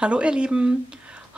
Hallo ihr Lieben,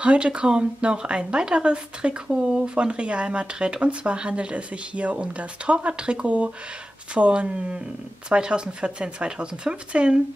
heute kommt noch ein weiteres Trikot von Real Madrid und zwar handelt es sich hier um das Torwart-Trikot von 2014-2015.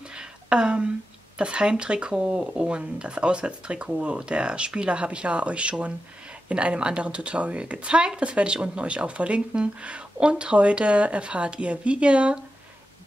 Ähm, das Heimtrikot und das Auswärtstrikot der Spieler habe ich ja euch schon in einem anderen Tutorial gezeigt. Das werde ich unten euch auch verlinken. Und heute erfahrt ihr, wie ihr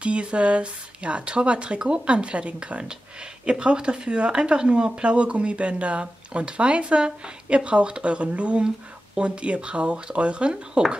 dieses ja, Torwart-Trikot anfertigen könnt. Ihr braucht dafür einfach nur blaue Gummibänder und weiße. Ihr braucht euren Loom und ihr braucht euren Hook.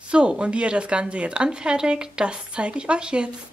So, und wie ihr das Ganze jetzt anfertigt, das zeige ich euch jetzt.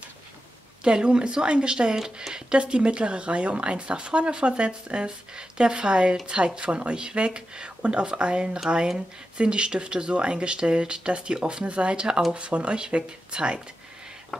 Der Loom ist so eingestellt, dass die mittlere Reihe um eins nach vorne versetzt ist. Der Pfeil zeigt von euch weg und auf allen Reihen sind die Stifte so eingestellt, dass die offene Seite auch von euch weg zeigt.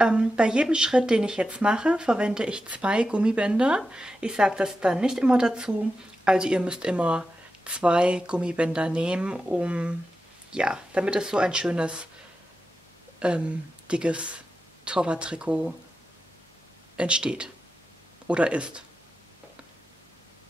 Ähm, bei jedem Schritt, den ich jetzt mache, verwende ich zwei Gummibänder. Ich sage das dann nicht immer dazu. Also ihr müsst immer zwei Gummibänder nehmen, um, ja, damit es so ein schönes, ähm, dickes Torwart-Trikot entsteht oder ist.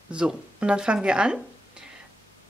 So, und dann fangen wir an.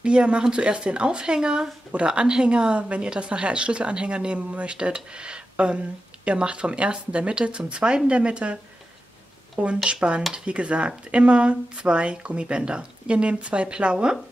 Wir machen zuerst den Aufhänger oder Anhänger, wenn ihr das nachher als Schlüsselanhänger nehmen möchtet. Ähm, Ihr macht vom ersten der Mitte zum zweiten der Mitte und spannt, wie gesagt, immer zwei Gummibänder. Ihr nehmt zwei blaue.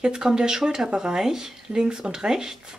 Jetzt kommt der Schulterbereich links und rechts.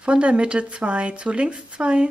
Von der Mitte zwei zu links zwei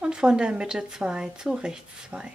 und von der Mitte zwei zu rechts zwei.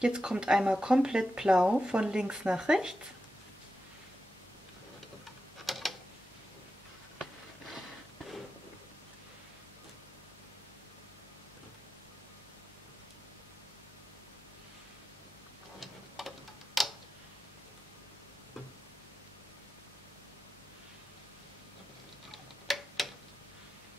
Jetzt kommt einmal komplett blau von links nach rechts.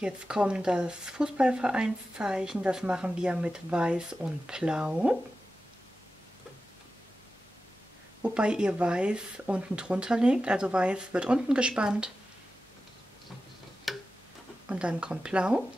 Jetzt kommt das Fußballvereinszeichen, das machen wir mit Weiß und Blau. Wobei ihr Weiß unten drunter legt, also Weiß wird unten gespannt. Und dann kommt Blau.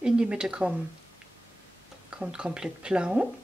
In die Mitte kommen, kommt komplett Blau.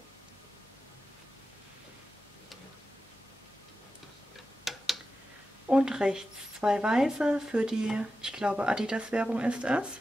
Und rechts zwei weiße für die, ich glaube Adidas Werbung ist es.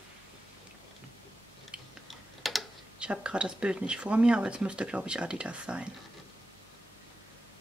Ich habe gerade das Bild nicht vor mir, aber es müsste glaube ich Adidas sein.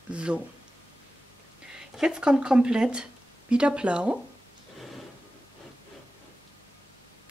So. Jetzt kommt komplett wieder blau.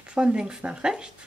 Von links nach rechts.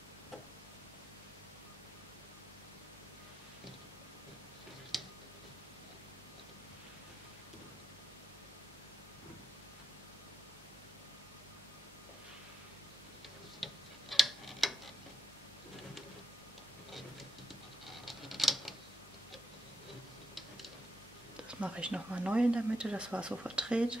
Mache ich nochmal neu in der Mitte, das war so verdreht.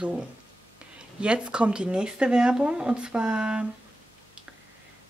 So, jetzt kommt die nächste Werbung und zwar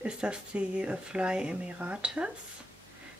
ist das die äh, Fly Emirates.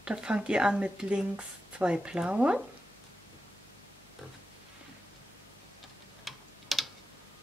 Da fangt ihr an mit links zwei blaue.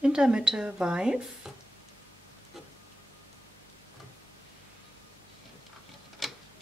In der Mitte weiß.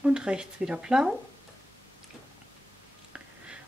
Und rechts wieder blau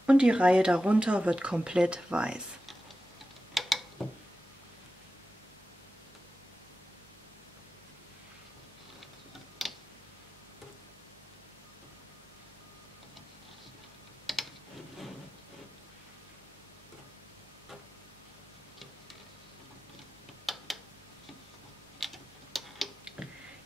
und die Reihe darunter wird komplett weiß.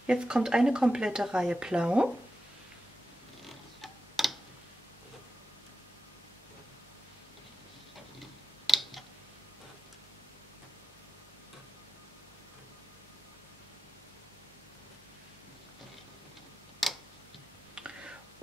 Jetzt kommt eine komplette Reihe blau.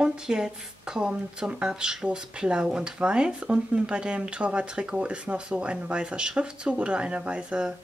Und jetzt kommt zum Abschluss Blau und Weiß. Unten bei dem Torwart-Trikot ist noch so ein weißer Schriftzug oder eine weiße,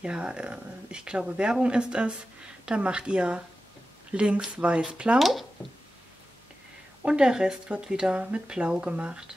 ja, äh, ich glaube Werbung ist es. Dann macht ihr links weiß-blau und der Rest wird wieder mit Blau gemacht.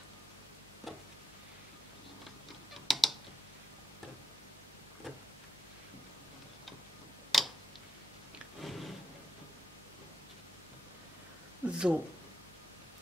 So,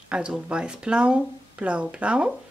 also weiß-blau, blau-blau.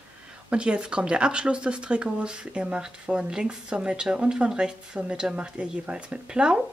Und jetzt kommt der Abschluss des Trikots. Ihr macht von links zur Mitte und von rechts zur Mitte macht ihr jeweils mit blau.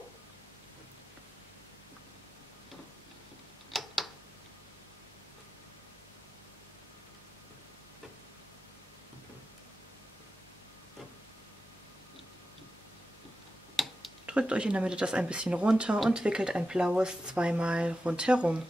Drückt euch in der Mitte das ein bisschen runter und wickelt ein blaues zweimal rundherum.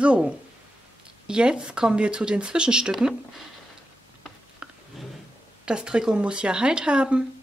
So, jetzt kommen wir zu den Zwischenstücken. Das Trikot muss ja Halt haben,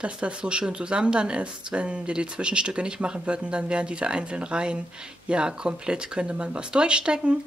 dass das so schön zusammen dann ist. Wenn wir die Zwischenstücke nicht machen würden, dann wären diese einzelnen Reihen ja komplett, könnte man was durchstecken.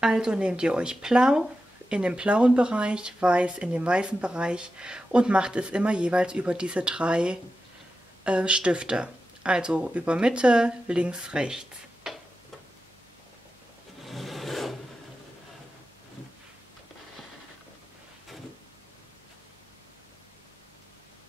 Also nehmt ihr euch blau, in dem blauen Bereich, weiß in dem weißen Bereich und macht es immer jeweils über diese drei äh, Stifte. Also über Mitte, links, rechts.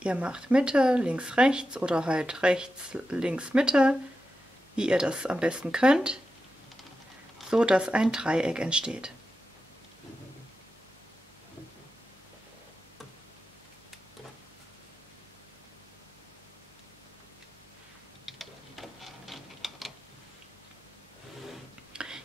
Ihr macht Mitte, links, rechts oder halt rechts, links, Mitte, wie ihr das am besten könnt, so dass ein Dreieck entsteht.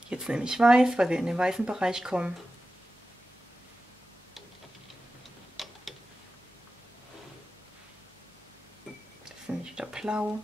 Jetzt nehme ich weiß, weil wir in den weißen Bereich kommen. Nehme ich wieder blau.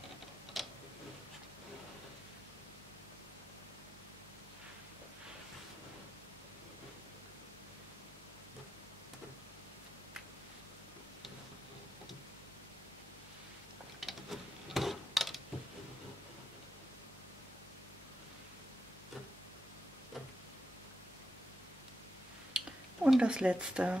Und das letzte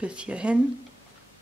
bis hierhin.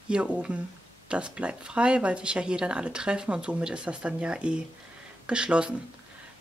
Hier oben, das bleibt frei, weil sich ja hier dann alle treffen und somit ist das dann ja eh geschlossen.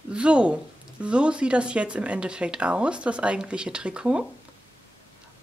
So, so sieht das jetzt im Endeffekt aus, das eigentliche Trikot.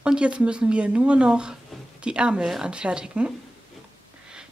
Und jetzt müssen wir nur noch die Ärmel anfertigen.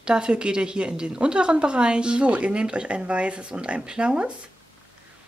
Dafür geht ihr hier in den unteren Bereich. So, ihr nehmt euch ein weißes und ein blaues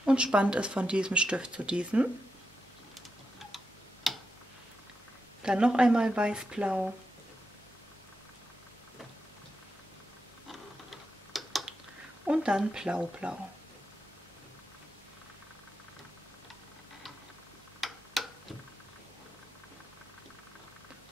und spannt es von diesem Stift zu diesem. Dann noch einmal weiß-blau. Und dann blau-blau.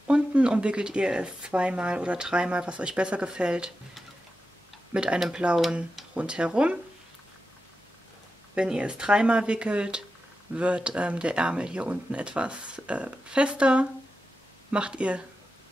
Unten umwickelt ihr es zweimal oder dreimal, was euch besser gefällt, mit einem blauen rundherum wenn ihr es dreimal wickelt, wird ähm, der Ärmel hier unten etwas äh, fester. Macht ihr,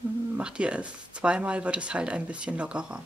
macht ihr es zweimal, wird es halt ein bisschen lockerer.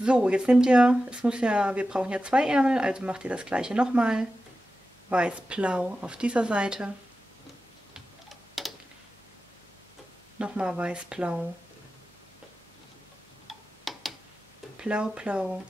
So, jetzt nehmt ihr, es muss ja, wir brauchen ja zwei Ärmel, also macht ihr das gleiche nochmal. Weiß-blau auf dieser Seite. Nochmal weiß-blau. Blau-blau.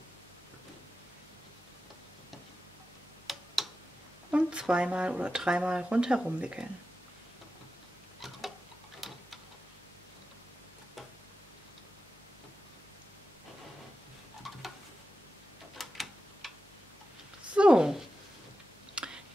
und zweimal oder dreimal rundherum wickeln. So,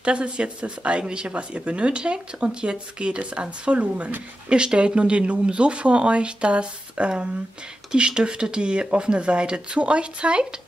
das ist jetzt das eigentliche, was ihr benötigt. Und jetzt geht es ans Volumen. Ihr stellt nun den Lumen so vor euch, dass ähm, die Stifte die offene Seite zu euch zeigt.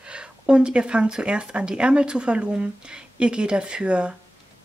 Und ihr fangt zuerst an, die Ärmel zu verlumen. Ihr geht dafür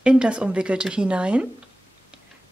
in das Umwickelte hinein,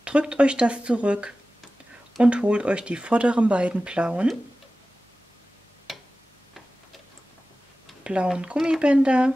drückt euch das zurück und holt euch die vorderen beiden blauen, blauen Gummibänder,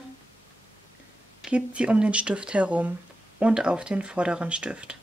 fiebt sie um den Stift herum und auf den vorderen Stift.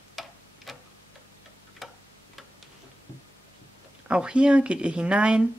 Auch hier geht ihr hinein,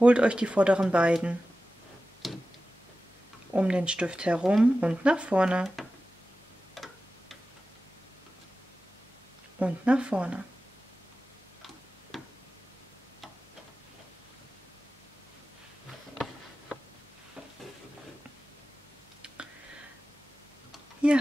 holt euch die vorderen beiden um den Stift herum und nach vorne und nach vorne.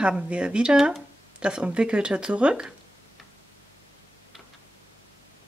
Haben wir wieder das Umwickelte zurück,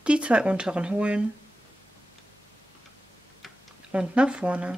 die zwei unteren holen und nach vorne.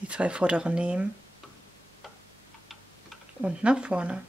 Die zwei vorderen nehmen und nach vorne.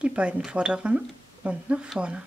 Die beiden vorderen und nach vorne.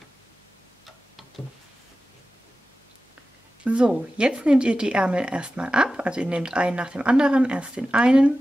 So, jetzt nehmt ihr die Ärmel erstmal ab. Also ihr nehmt einen nach dem anderen. Erst den einen,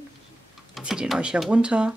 zieht ihn euch herunter,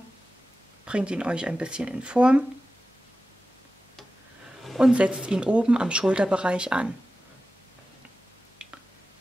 bringt ihn euch ein bisschen in Form und setzt ihn oben am Schulterbereich an.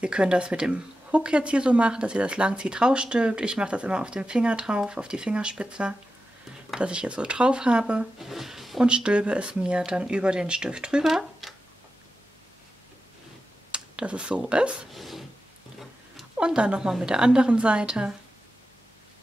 Ihr könnt das mit dem Hook jetzt hier so machen, dass ihr das lang zieht, rausstülpt. Ich mache das immer auf den Finger drauf, auf die Fingerspitze, dass ich jetzt so drauf habe und stülpe es mir dann über den Stift drüber dass es so ist. Und dann nochmal mit der anderen Seite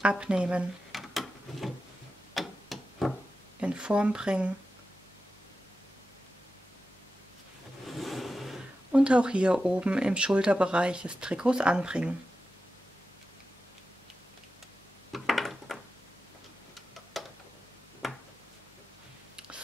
abnehmen, in Form bringen. Und auch hier oben im Schulterbereich des Trikots anbringen.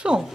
So.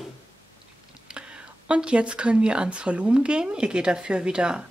Und jetzt können wir ans Volumen gehen. Ihr geht dafür wieder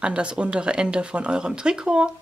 an das untere Ende von eurem Trikot.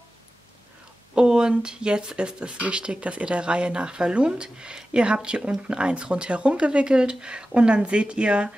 Und jetzt ist es wichtig, dass ihr der Reihe nach verlumt. Ihr habt hier unten eins rundherum gewickelt und dann seht ihr,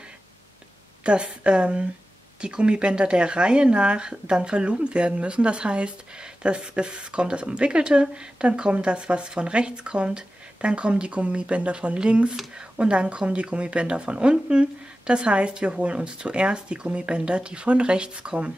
dass ähm, die Gummibänder der Reihe nach dann verlumt werden müssen. Das heißt, dass es kommt das Umwickelte, dann kommt das, was von rechts kommt, dann kommen die Gummibänder von links und dann kommen die Gummibänder von unten. Das heißt, wir holen uns zuerst die Gummibänder, die von rechts kommen.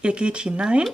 Ihr geht hinein,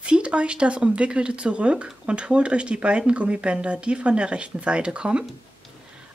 zieht euch das Umwickelte zurück und holt euch die beiden Gummibänder, die von der rechten Seite kommen.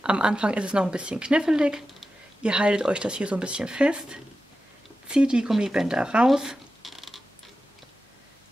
Am Anfang ist es noch ein bisschen knifflig. Ihr haltet euch das hier so ein bisschen fest, zieht die Gummibänder raus,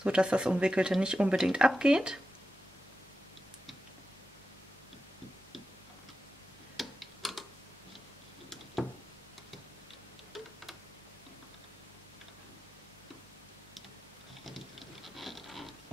sodass das Umwickelte nicht unbedingt abgeht.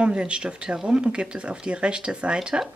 Um den Stift herum und gebt es auf die rechte Seite.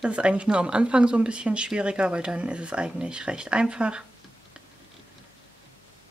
Das ist eigentlich nur am Anfang so ein bisschen schwieriger, weil dann ist es eigentlich recht einfach.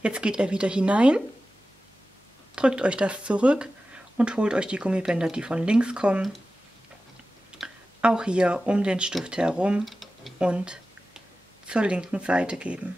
Jetzt geht er wieder hinein, drückt euch das zurück und holt euch die Gummibänder, die von links kommen. Auch hier um den Stift herum und zur linken Seite geben.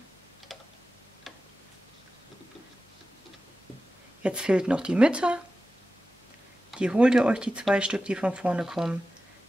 Jetzt fehlt noch die Mitte die holt ihr euch die zwei Stück, die von vorne kommen,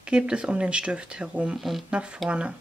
gebt es um den Stift herum und nach vorne.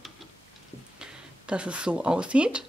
Dass es so aussieht.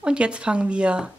Und jetzt fangen wir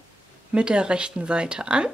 mit der rechten Seite an.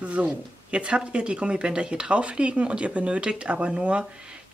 So, jetzt habt ihr die Gummibänder hier drauf liegen und ihr benötigt aber nur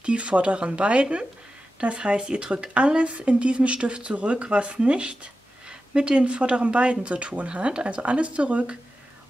die vorderen beiden. Das heißt, ihr drückt alles in diesem Stift zurück, was nicht mit den vorderen beiden zu tun hat. Also alles zurück.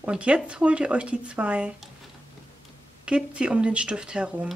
Und jetzt holt ihr euch die zwei, gebt sie um den Stift herum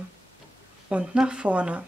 und nach vorne.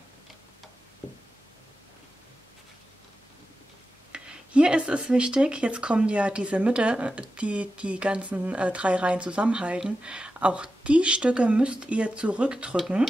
Hier ist es wichtig, jetzt kommen ja diese Mitte, die die ganzen äh, drei Reihen zusammenhalten. Auch die Stücke müsst ihr zurückdrücken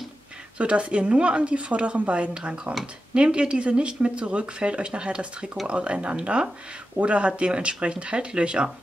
sodass ihr nur an die vorderen beiden drankommt. Nehmt ihr diese nicht mit zurück, fällt euch nachher das Trikot auseinander oder hat dementsprechend halt Löcher.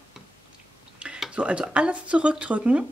So, also alles zurückdrücken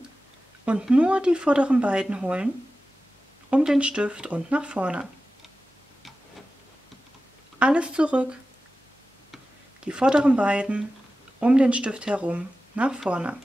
und nur die vorderen beiden holen, um den Stift und nach vorne. Alles zurück, die vorderen beiden um den Stift herum, nach vorne.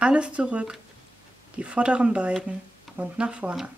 Alles zurück, die vorderen beiden und nach vorne.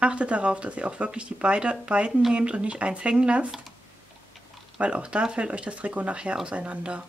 Achtet darauf, dass ihr auch wirklich die beide, beiden nehmt und nicht eins hängen lasst, weil auch da fällt euch das Trikot nachher auseinander.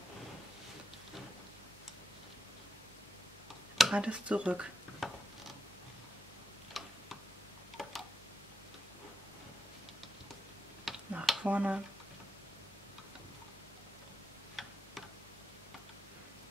Alles zurück. Nach vorne.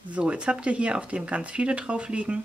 So, jetzt habt ihr hier auf dem ganz viele drauf liegen.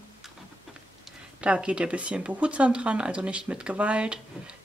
Da geht ihr ein bisschen behutsam dran, also nicht mit Gewalt.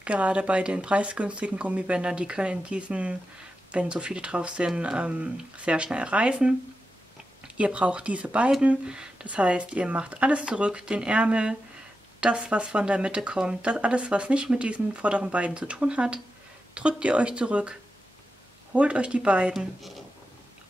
Gerade bei den preisgünstigen Gummibändern, die können in diesen, wenn so viele drauf sind, ähm, sehr schnell reißen. Ihr braucht diese beiden, das heißt, ihr macht alles zurück, den Ärmel, das, was von der Mitte kommt, das alles, was nicht mit diesen vorderen beiden zu tun hat, drückt ihr euch zurück, holt euch die beiden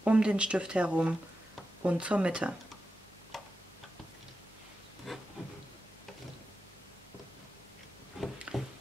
um den Stift herum und zur Mitte.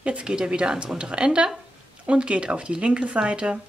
Jetzt geht ihr wieder ans untere Ende und geht auf die linke Seite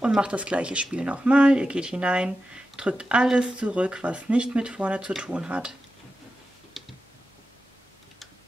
und macht das gleiche Spiel nochmal. Ihr geht hinein, drückt alles zurück, was nicht mit vorne zu tun hat.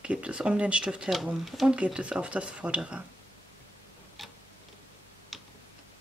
Gebt es um den Stift herum und gebt es auf das vordere.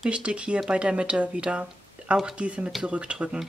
Wichtig hier bei der Mitte wieder auch diese mit zurückdrücken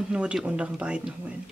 und nur die unteren beiden holen.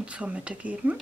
Und zur Mitte geben.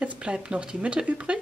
Jetzt bleibt noch die Mitte übrig.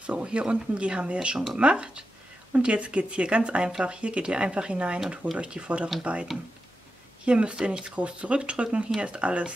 So, hier unten, die haben wir ja schon gemacht. Und jetzt geht es hier ganz einfach. Hier geht ihr einfach hinein und holt euch die vorderen beiden. Hier müsst ihr nichts groß zurückdrücken. Hier ist alles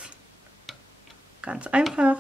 ganz einfach.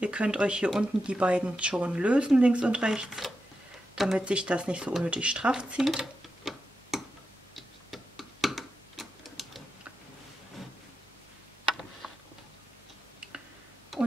Ihr könnt euch hier unten die beiden schon lösen, links und rechts, damit sich das nicht so unnötig straff zieht.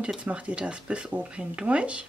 Jetzt macht ihr das bis oben hindurch.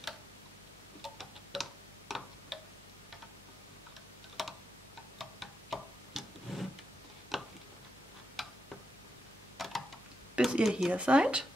Bis ihr hier seid.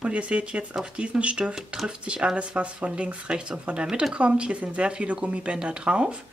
Und ihr seht jetzt, auf diesen Stift trifft sich alles, was von links, rechts und von der Mitte kommt. Hier sind sehr viele Gummibänder drauf.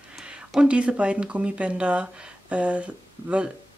Und diese beiden Gummibänder äh,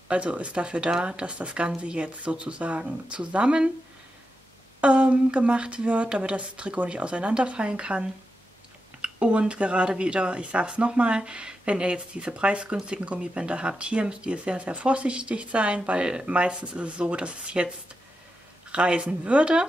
also ist dafür da, dass das Ganze jetzt sozusagen zusammen ähm, gemacht wird, damit das Trikot nicht auseinanderfallen kann. Und gerade wieder, ich sage es nochmal, wenn ihr jetzt diese preisgünstigen Gummibänder habt, hier müsst ihr sehr, sehr vorsichtig sein, weil meistens ist es so, dass es jetzt reißen würde.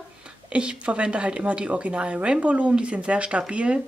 Ich verwende halt immer die originalen Rainbow Loom, die sind sehr stabil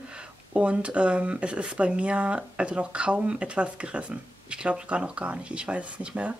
und ähm, es ist bei mir also noch kaum etwas gerissen. Ich glaube sogar noch gar nicht, ich weiß es nicht mehr.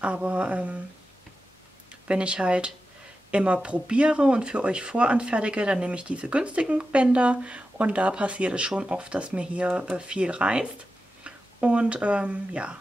Aber ähm, wenn ich halt immer probiere und für euch voranfertige, dann nehme ich diese günstigen Bänder und da passiert es schon oft, dass mir hier äh, viel reißt. Und ähm, ja,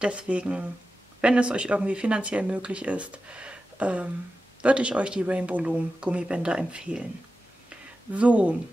deswegen, wenn es euch irgendwie finanziell möglich ist, ähm, würde ich euch die Rainbow Loom Gummibänder empfehlen. So,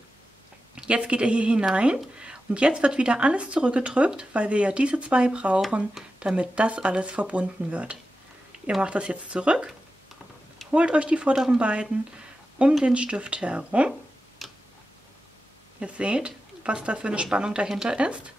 jetzt geht ihr hier hinein und jetzt wird wieder alles zurückgedrückt, weil wir ja diese zwei brauchen, damit das alles verbunden wird. Ihr macht das jetzt zurück Holt euch die vorderen beiden um den Stift herum. Ihr seht, was da für eine Spannung dahinter ist.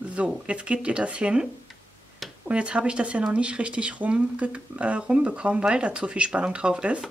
So, jetzt gebt ihr das hin. Und jetzt habe ich das ja noch nicht richtig rum, äh, rumbekommen, weil da zu viel Spannung drauf ist.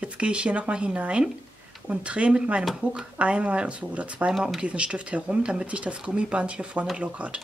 Jetzt gehe ich hier nochmal hinein und drehe mit meinem Hook einmal so oder zweimal um diesen Stift herum, damit sich das Gummiband hier vorne lockert.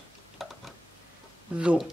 So,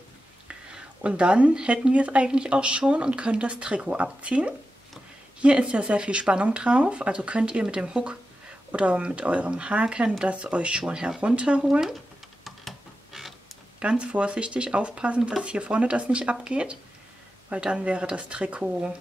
und dann hätten wir es eigentlich auch schon und können das Trikot abziehen. Hier ist ja sehr viel Spannung drauf, also könnt ihr mit dem Hook oder mit eurem Haken das euch schon herunterholen. Ganz vorsichtig aufpassen, dass hier vorne das nicht abgeht, weil dann wäre das Trikot,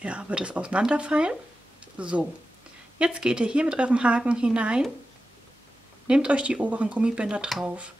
ja, wird es auseinanderfallen. So, jetzt geht ihr hier mit eurem Haken hinein, nehmt euch die oberen Gummibänder drauf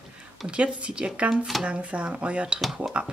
und jetzt zieht ihr ganz langsam euer Trikot ab.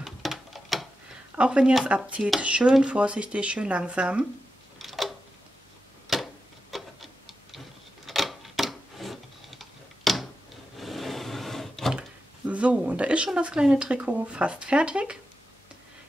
Auch wenn ihr es abzieht, schön vorsichtig, schön langsam. So, und da ist schon das kleine Trikot fast fertig.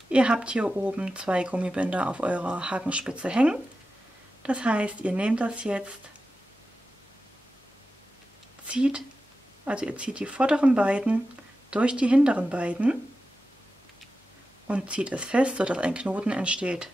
Ihr habt hier oben zwei Gummibänder auf eurer Hakenspitze hängen. Das heißt, ihr nehmt das jetzt, zieht, also ihr zieht die vorderen beiden durch die hinteren beiden und zieht es fest, sodass ein Knoten entsteht.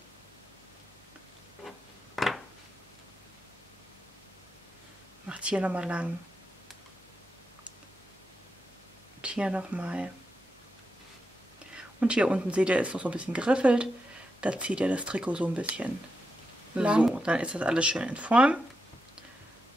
Macht hier nochmal lang. Und hier nochmal. Und hier unten seht ihr, ist noch so ein bisschen geriffelt. Da zieht ihr das Trikot so ein bisschen lang. So, dann ist das alles schön in Form.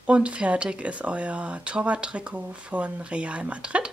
Und fertig ist euer Torwart-Trikot von Real Madrid.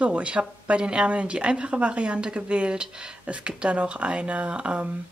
So, ich habe bei den Ärmeln die einfache Variante gewählt. Es gibt da noch eine, ähm,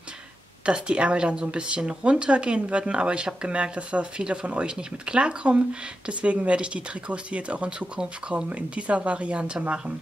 dass die Ärmel dann so ein bisschen runtergehen würden, aber ich habe gemerkt, dass da viele von euch nicht mit klarkommen. Deswegen werde ich die Trikots, die jetzt auch in Zukunft kommen, in dieser Variante machen.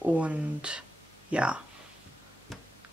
Und ja,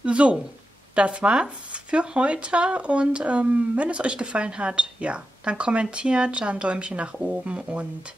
so, das war's für heute und ähm, wenn es euch gefallen hat, ja, dann kommentiert, dann Däumchen nach oben und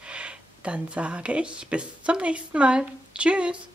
dann sage ich bis zum nächsten Mal. Tschüss!